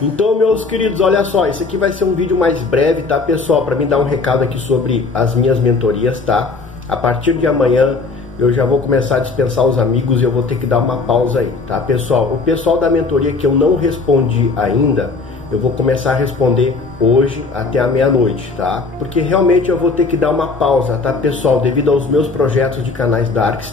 Então, meus queridos, olha só, esse aqui vai ser um vídeo mais breve, tá, pessoal? Para me dar um recado aqui sobre as minhas mentorias, tá? A partir de amanhã eu já vou começar a dispensar os amigos e eu vou ter que dar uma pausa aí, tá, pessoal? O pessoal da mentoria que eu não respondi ainda, eu vou começar a responder hoje até a meia-noite, tá? Porque realmente eu vou ter que dar uma pausa, tá, pessoal? Devido aos meus projetos de canais Darks,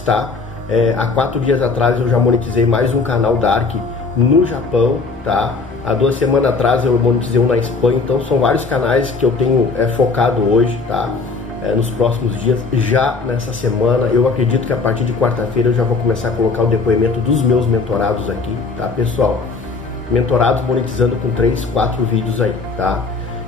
tá? É, há quatro dias atrás eu já monetizei mais um canal Dark no Japão, tá? Há duas semanas atrás eu monetizei um na Espanha, então são vários canais que eu tenho é, focado hoje, tá? É, nos próximos dias, já nessa semana, eu acredito que a partir de quarta-feira eu já vou começar a colocar o depoimento dos meus mentorados aqui, tá pessoal? Mentorados monetizando com 3, 4 vídeos aí, tá?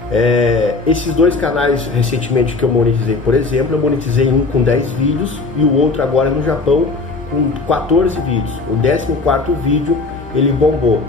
É, esses dois canais recentemente que eu monetizei, por exemplo, eu monetizei um com 10 vídeos e o outro agora no Japão com 14 vídeos. O 14 vídeo ele bombou.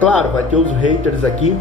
Claro, vai ter os haters aqui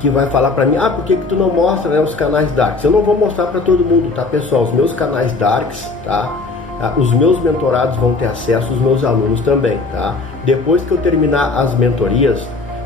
que vai falar para mim, ah, por que, que tu não mostra né, os canais darks? Eu não vou mostrar para todo mundo, tá, pessoal? Os meus canais darks, tá? Ah, os meus mentorados vão ter acesso, os meus alunos também, tá? Depois que eu terminar as mentorias,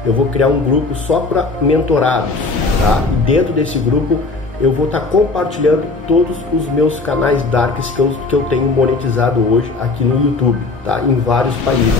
eu vou criar um grupo só para mentorados, tá? E dentro desse grupo eu vou estar tá compartilhando todos os meus canais darks que eu, que eu tenho monetizado hoje aqui no YouTube, tá? Em vários países.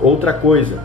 Outra coisa,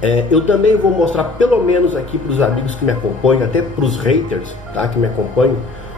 é, eu também vou mostrar, pelo menos aqui para os amigos que me acompanham, até para os haters tá, que me acompanham,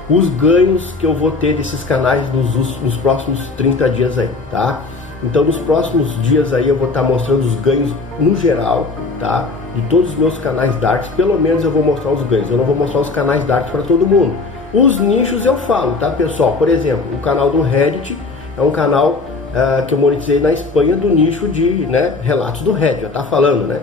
os ganhos que eu vou ter desses canais nos, nos, próximos 30 dias aí, tá? Então, nos próximos dias aí eu vou estar tá mostrando os ganhos no geral, tá? De todos os meus canais darks, pelo menos eu vou mostrar os ganhos. Eu não vou mostrar os canais darks para todo mundo. Os nichos eu falo, tá, pessoal? Por exemplo, o canal do Reddit é um canal uh, que eu monetizei na Espanha do nicho de né, relatos do Red, já está falando, né?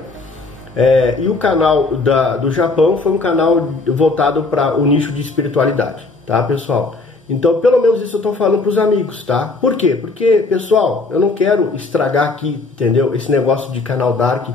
É, e o canal da, do Japão foi um canal voltado para o nicho de espiritualidade, tá, pessoal? Então, pelo menos isso eu estou falando para os amigos, tá? Por quê? Porque, pessoal, eu não quero estragar aqui, entendeu? Esse negócio de canal Dark,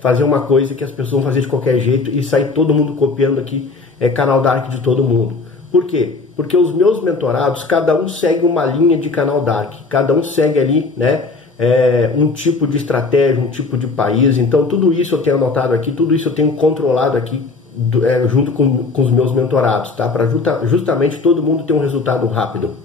fazer uma coisa que as pessoas vão fazer de qualquer jeito e sair todo mundo copiando aqui, é canal Dark de todo mundo. Por quê? Porque os meus mentorados, cada um segue uma linha de canal Dark, cada um segue ali, né? É, um tipo de estratégia, um tipo de país. Então, tudo isso eu tenho anotado aqui, tudo isso eu tenho controlado aqui do, é, junto com, com, os meus mentorados, tá? Para justa, justamente todo mundo ter um resultado rápido.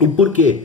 E por quê?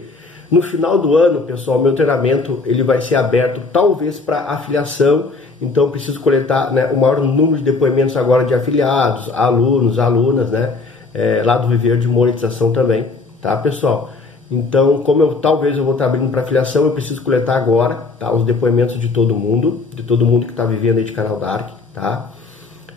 No final do ano, pessoal, meu treinamento ele vai ser aberto talvez para afiliação. Então, preciso coletar né, o maior número de depoimentos agora de afiliados, alunos, alunas, né? É, lá do Viver de monetização também, tá pessoal? Então, como eu talvez eu vou estar abrindo para afiliação, eu preciso coletar agora, tá? Os depoimentos de todo mundo, de todo mundo que está vivendo aí de canal Dark, tá?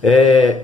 É,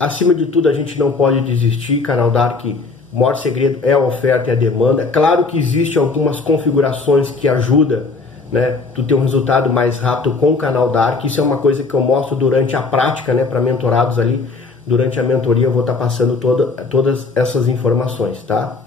acima de tudo, a gente não pode desistir, canal Dark. O maior segredo é a oferta e a demanda. Claro que existe algumas configurações que ajudam, né? Tu ter um resultado mais rápido com o canal Dark. Isso é uma coisa que eu mostro durante a prática, né? Para mentorados ali durante a mentoria eu vou estar passando toda, todas essas informações, tá?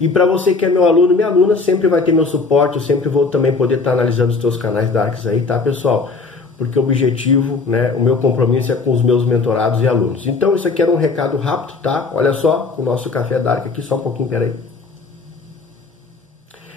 E para você que é meu aluno, minha aluna, sempre vai ter meu suporte, eu sempre vou também poder estar analisando os seus canais Darks aí, tá, pessoal? Porque o objetivo, né, o meu compromisso é com os meus mentorados e alunos. Então, isso aqui era um recado rápido, tá? Olha só, o nosso café Dark aqui, só um pouquinho, peraí.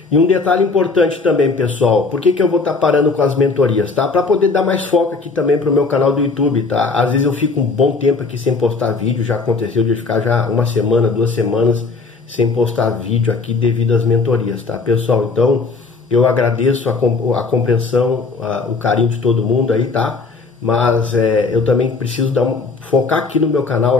E um detalhe importante também, pessoal, por que, que eu vou estar tá parando com as mentorias, tá? Para poder dar mais foco aqui também para o meu canal do YouTube, tá? Às vezes eu fico um bom tempo aqui sem postar vídeo, já aconteceu de ficar já uma semana, duas semanas sem postar vídeo aqui devido às mentorias, tá, pessoal? Então, eu agradeço a, a compreensão, a, o carinho de todo mundo aí, tá? Mas é, eu também preciso dar um, focar aqui no meu canal,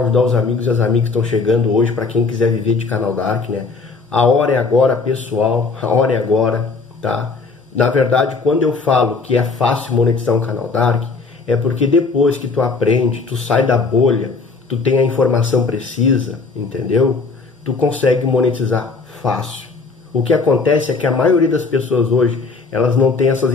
ajudar os amigos e as amigas que estão chegando hoje, para quem quiser viver de canal Dark, né? A hora é agora, pessoal. A hora é agora, tá? Na verdade, quando eu falo que é fácil monetizar um canal Dark, é porque depois que tu aprende, tu sai da bolha, tu tem a informação precisa, entendeu? Tu consegue monetizar fácil. O que acontece é que a maioria das pessoas hoje, elas não têm essas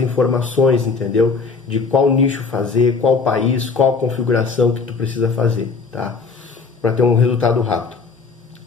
informações, entendeu? De qual nicho fazer, qual país, qual configuração que tu precisa fazer, tá? Para ter um resultado rápido.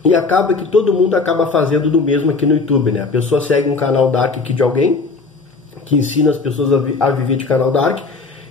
E acaba que todo mundo acaba fazendo do mesmo aqui no YouTube, né? A pessoa segue um canal Dark aqui de alguém que ensina as pessoas a, vi a viver de canal Dark.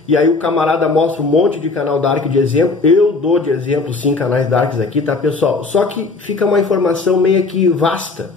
E aí o camarada mostra um monte de canal Dark de exemplo. Eu dou de exemplo sim canais Darks aqui, tá pessoal? Só que fica uma informação meio que vasta,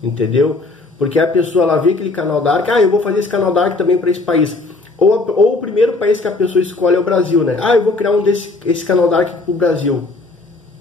entendeu? Porque a pessoa ela vê aquele canal Dark, ah, eu vou fazer esse canal Dark também para esse país. Ou, ou primeiro país que a pessoa escolhe é o Brasil, né? Ah, eu vou criar um desse esse canal Dark para o Brasil.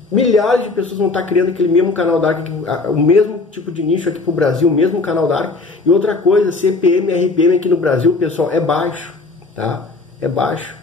Milhares de pessoas vão estar criando aquele mesmo canal Dark, o mesmo tipo de nicho aqui para o Brasil, o mesmo canal Dark. E outra coisa, CPM, RPM aqui no Brasil, pessoal, é baixo, tá? É baixo.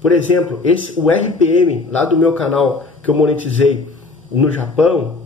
Por exemplo, esse, o RPM lá do meu canal que eu monetizei no Japão,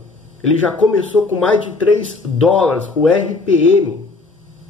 ele já começou com mais de 3 dólares, o RPM.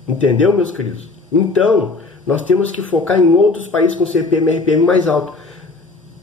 Entendeu, meus queridos? Então, nós temos que focar em outros países com CPM RPM mais alto.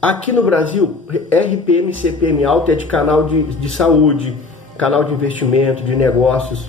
Aqui no Brasil, RPM e CPM alto é de canal de, de saúde, canal de investimento, de negócios.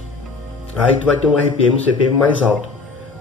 Aí tu vai ter um RPM e CPM mais alto.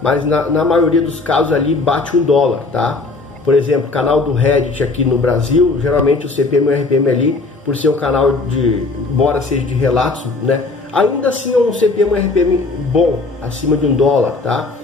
Mas na, na maioria dos casos ali bate um dólar, tá? Por exemplo, canal do Reddit aqui no Brasil, geralmente o CPM e o RPM ali, por ser um canal de, embora seja de relatos, né? Ainda assim é um CPM e um RPM bom, acima de um dólar, tá?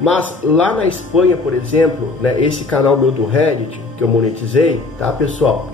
Mas lá na Espanha, por exemplo, né, esse canal meu do Reddit, que eu monetizei, tá pessoal?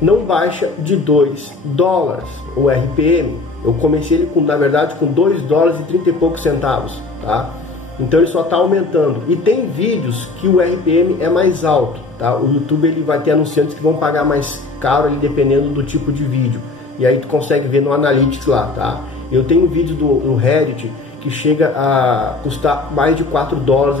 Não baixa de 2 dólares o RPM. Eu comecei ele com, na verdade, com 2 dólares e 30 e poucos centavos, tá? Então ele só está aumentando. E tem vídeos que o RPM é mais alto, tá? O YouTube ele vai ter anunciantes que vão pagar mais caro ali, dependendo do tipo de vídeo. E aí tu consegue ver no Analytics lá, tá? Eu tenho um vídeo do, do Reddit que chega a custar mais de 4 dólares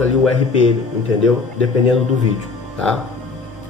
ali o RPM, entendeu? Dependendo do vídeo, tá?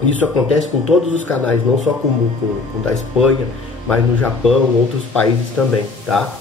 Isso acontece com todos os canais, não só com, com, com da Espanha, mas no Japão, outros países também, tá?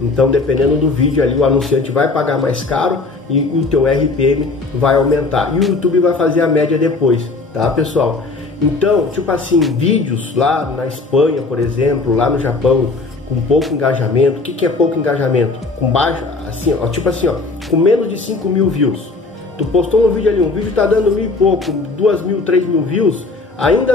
Então, dependendo do vídeo ali, o anunciante vai pagar mais caro e, e o teu RPM vai aumentar. E o YouTube vai fazer a média depois, tá, pessoal? Então, tipo assim, vídeos lá na Espanha, por exemplo, lá no Japão, com pouco engajamento. O que, que é pouco engajamento? Com baixo, assim, ó, tipo assim, ó, com menos de 5 mil views. Tu postou um vídeo ali, um vídeo tá dando mil e pouco, duas mil, três mil views, ainda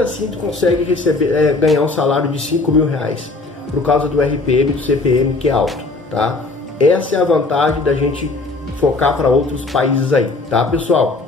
assim tu consegue receber, é, ganhar um salário de 5 mil reais por causa do RPM do CPM que é alto, tá? Essa é a vantagem da gente focar para outros países aí, tá, pessoal?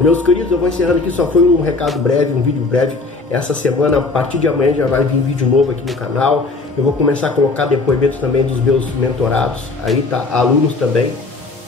Meus queridos, eu vou encerrando aqui, só foi um recado breve, um vídeo breve. Essa semana, a partir de amanhã, já vai vir vídeo novo aqui no canal. Eu vou começar a colocar depoimentos também dos meus mentorados, aí tá, alunos também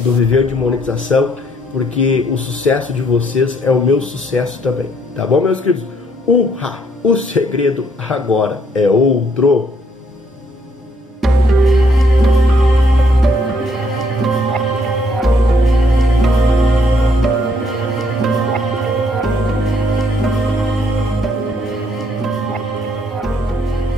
do Viver de Monetização, porque o sucesso de vocês é o meu sucesso também. Tá bom, meus queridos? Uhá! O segredo agora é outro.